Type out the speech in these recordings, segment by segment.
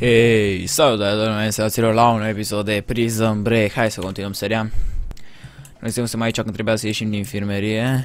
Hei, salutare domnule, salutațiilor la un episod de Prison Break. Hai să continuăm seria Noi suntem aici când trebuia să ieșim din infirmerie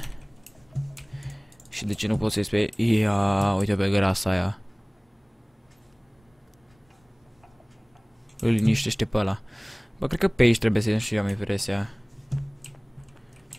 Și de ce nu pot să-i spui Ia, uite pe grasa aia. Îl liniștește pe ăla. Bă, cred că pe aici trebuie să ieșim și eu am impresia.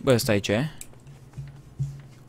Bă, stai ce?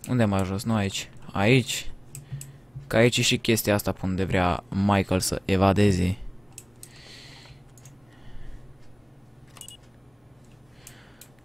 Unde am ajuns? Nu aici. Aici? Că aici e și chestia asta pe unde vrea Michael să evadeze.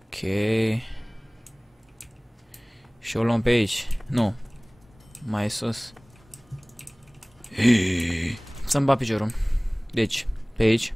Ok. Și o luăm pe aici. Nu. Mai sus. Să-mi bat piciorul. Deci, pe aici.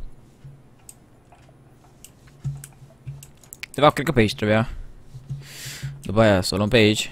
De fapt, cred că pe aici trebuia. După aia să o luăm pe aici.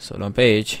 Să o luăm pe aici.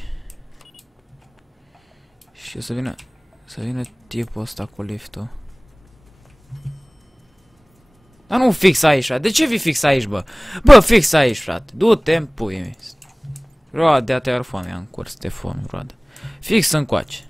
Și o să vină... Să vină tipul ăsta cu liftul. Dar nu fix aici, frate. De ce vii fix aici, bă? Bă, fix aici, frate. Du-te în pui mei. Roade, te ar foame în curs, te foame, roade. Fix încoace.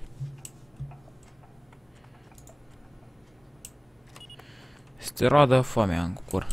Este roadă foamea în cur.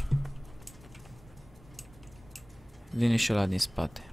Vine și ăla din spate.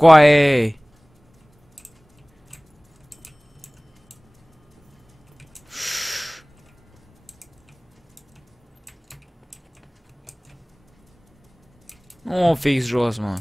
Coaie! Nu fix jos, mă.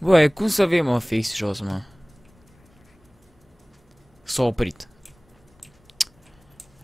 Băi, cum să vii, mă, fix jos, mă? S-a oprit.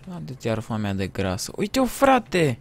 La de iar foamea de grasă. Uite-o, frate!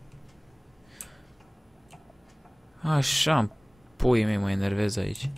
Așa, pui mei mă enervez aici.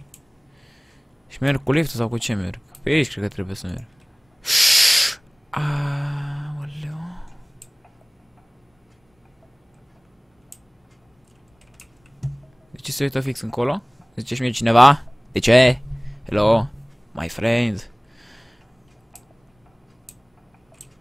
Și merg cu liftul sau cu ce merg? Pe aici cred că trebuie să merg. Aoleu. De ce se uită fix încolo? Zice și mie cineva? De ce? Hello? My friend?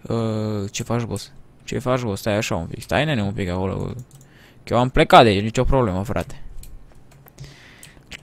Uh, ce faci, boss? Ce faci, boss? Stai așa un pic. Stai, nene, un pic acolo. Că eu am plecat de aici, nicio problemă, frate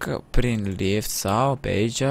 că prin lift sau pe aici.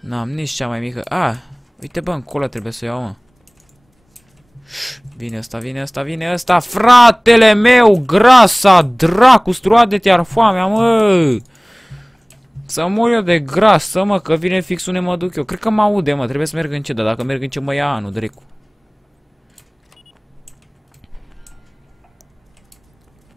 N-am nici cea mai mică. A, ah, uite bă, încolo trebuie să iau, mă. Vine ăsta, vine ăsta, vine ăsta, fratele meu, grasa, dracu, struade te ar foamea, mă. Să mor eu de grasă, mă, că vine fix unde mă duc eu. Cred că mă aude, mă, trebuie să merg în ce, dar dacă merg în ce mă ia anul, drecu.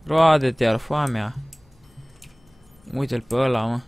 Roade te ar foamea. Uite-l pe ăla, mă.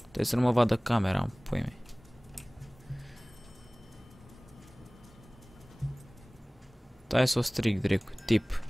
Trebuie să nu mă vadă camera, pui mei. Stai să o strig direct, tip.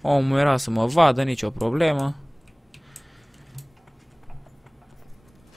Omul era să mă vadă, nicio problemă.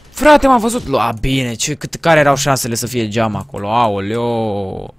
Frate, m-am văzut. Lua, bine, ce, cât, care erau șansele să fie geam acolo? Aoleo.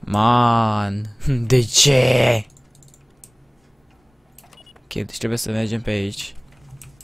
Man, de ce? Ok, deci trebuie să mergem pe aici.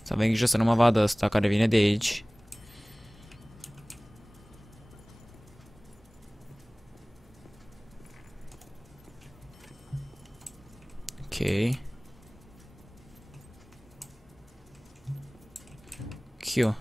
Să avem grijă să nu mă vadă ăsta care vine de aici. Ok. Q.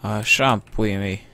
Așa, pui mei.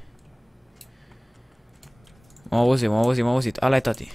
M-a auzit, m-a auzit, m-a auzit. Ala-i tati.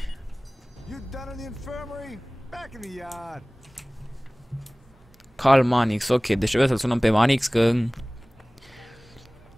Cal Manix, ok, deci trebuie să-l sunăm pe Manix că...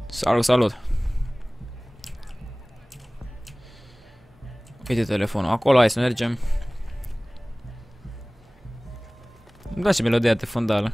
Salut, salut! Uite telefonul, acolo, hai să mergem. Îmi place melodia de fundală.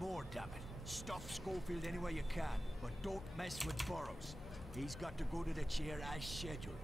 More, damn it. Stop Schofield any way you can, but don't mess with Burrows. He's got to go to the chair as scheduled.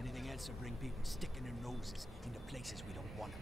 Anything else will bring people sticking their noses into places we don't want them.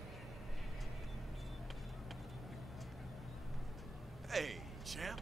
Hey, champ.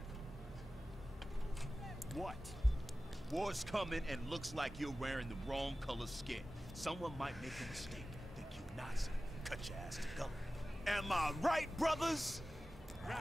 What? War's coming and looks like you're wearing the wrong color skin. Someone might make a mistake. Think you Nazi. Cut your ass to color. Am I right, brothers? Ce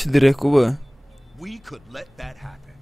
dracu, bă? We could let that happen.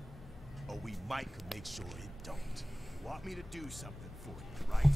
A Mike can make sure it don't. Want me to do something for you, right?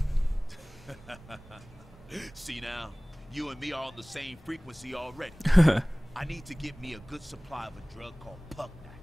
See now, you and me are on the same frequency already. I need to get me a good supply of a drug called Pugnac.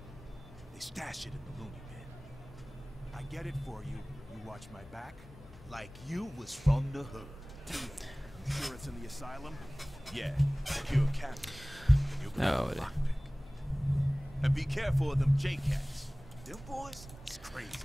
They stash it in the loony bin. I get it for you. You watch my back? Like you was from the hood. You sure it's in the asylum? Yeah, pure capital. You're gonna have a yeah. Oh, vabbè.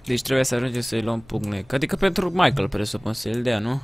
Deci trebuie să ajungem să-i luăm pugnic. Adică pentru Michael, presupun să-i dea, nu?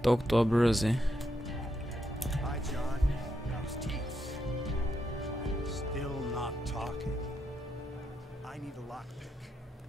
Talk to a bruzy.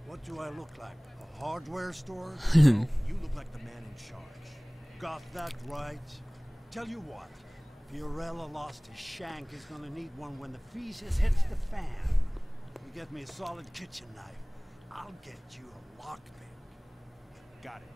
What do I look like? A hardware store? you look like the man in charge. Got that right. Tell you what, Fiorella lost his shank is gonna need one when the feces hits the fan. You get me a solid kitchen knife, I'll get you a lockpick. Got it.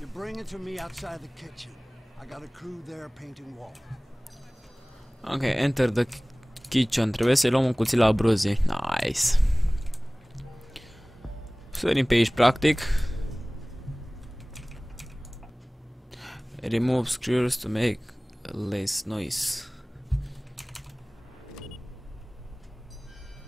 You bring it to me outside the kitchen. I got a crew there painting walls. Ok, enter the kitchen. Trebuie să-i luăm un cuțit la Abruzi. Nice. Sărim pe aici, practic. Remove screws to make less noise.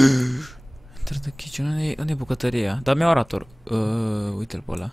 Enter the kitchen. Unde e, unde e bucătăria? Dar mi-a orator. Uh, uite-l pe ăla.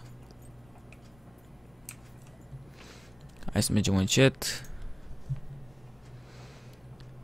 Hai să mergem încet.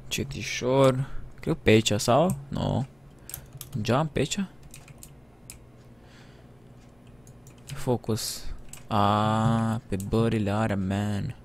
Cetișor. Cred că pe aici sau? Nu. No. Jump pe aici? Focus. A, pe bările are, man.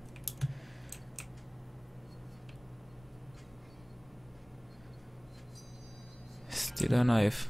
Still a knife.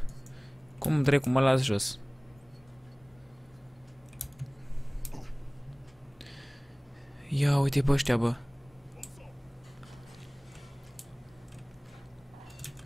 Cum dracu mă las jos? Ia uite pe ăștia, bă.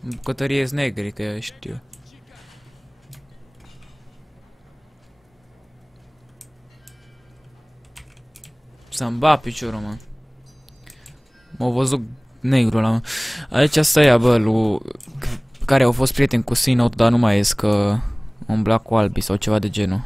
În bucătărie sunt negri, că știu. Să-mi bat piciorul, mă. M-au văzut negru la mă. Aici asta ia, bă, lui... Care au fost prieteni cu Sinot, dar nu mai ies că... Umbla cu albi sau ceva de genul.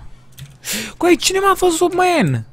Coi, cine m-a văzut, man?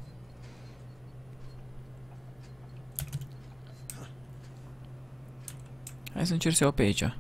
Hai să încerc să iau pe aici.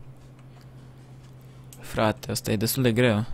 Frate, asta e destul de greu.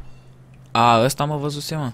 A, ăsta mă văzuse, mă.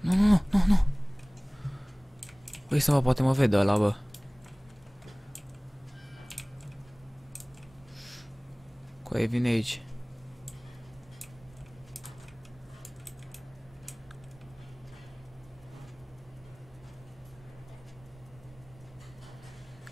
Nu, nu, nu, nu, nu. Păi să mă, poate mă vede ăla, bă. Coaie vine aici.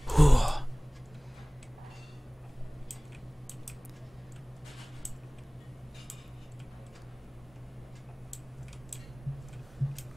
Huh.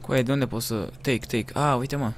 Coaie, de unde pot să... Take, take. Ah, uite mă.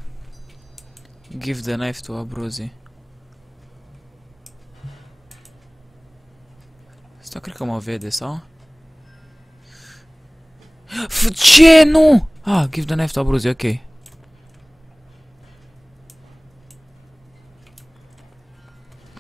Give the knife to Abruzi. Asta cred că mă vede, sau? F ce? Nu! Ah, give the knife to Abruzi, ok.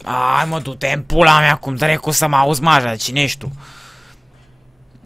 Ai mă, du-te în pula mea, cum dracu să mă auzi maja, cine ești tu?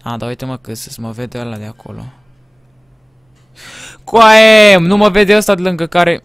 A, dar uite mă că să mă vede ăla de acolo. Coaie, nu mă vede ăsta de lângă care...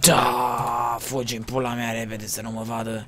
Da, fugi în pula mea repede să nu mă vadă.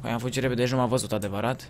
Păi am fugit repede și nu m-a văzut adevărat.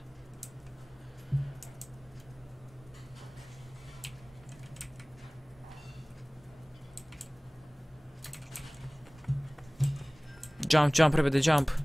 Jump, jump, repede, jump.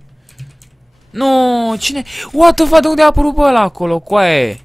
Nu, cine? What the fuck, de unde a apărut bă ăla acolo, coaie?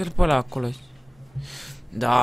Uite-l pe ăla acolo. Da,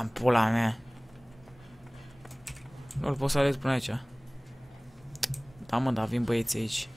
în pula mea. Nu-l pot să aleg până aici. Da, mă, dar vin băieții aici.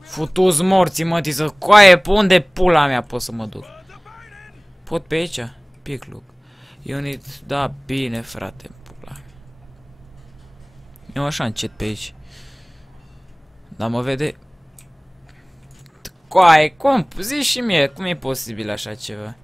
Futus morții, mă, să coaie, pe unde pula mea pot să mă duc? Pot pe aici? Picluc. Unit, da, bine, frate, pula. Eu așa încet pe aici. Dar mă vede... Coaie, cum? Zici și mie, cum e posibil așa ceva?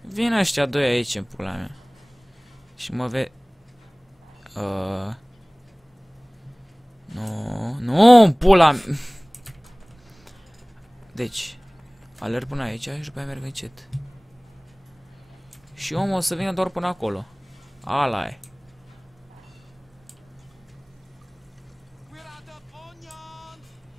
Vin ăștia doi aici în pula mea. Și mă ve... Uh... Nu, nu, pula mea. Deci, alerg până aici și după aia merg încet. Și omul o să vină doar până acolo. Ala e.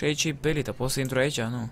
Și aici e pelită, pot să intru aici? Nu.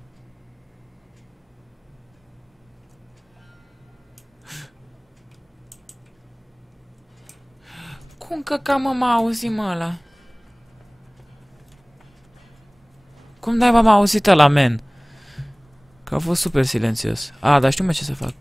Cum că cam mă m-a auzit mă ăla? Cum dai m-am auzit la men? Că a fost super silențios. A, dar știu mai ce să fac.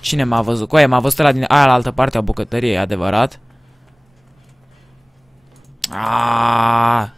Cine m-a văzut? Coaie, m-a văzut la din aia la altă parte a bucătăriei, adevărat? Aaaa!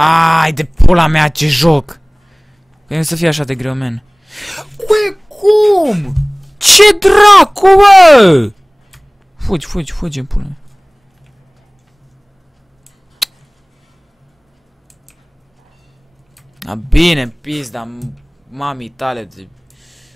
Ai de pula mea, ce joc! Că să fie așa de greu, men. Ue, cum? Ce dracu, bă! Fugi, fugi, fugi în pula mea. A, bine, pizda, mamii tale de...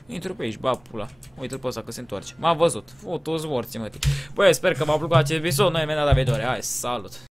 Intru pe aici, ba pula. Uite-l pe ăsta că se întoarce. M-a văzut. Fotos morți, mă. Băi, sper că v-a plăcut acest episod. Noi ne vedem data viitoare. Hai, salut!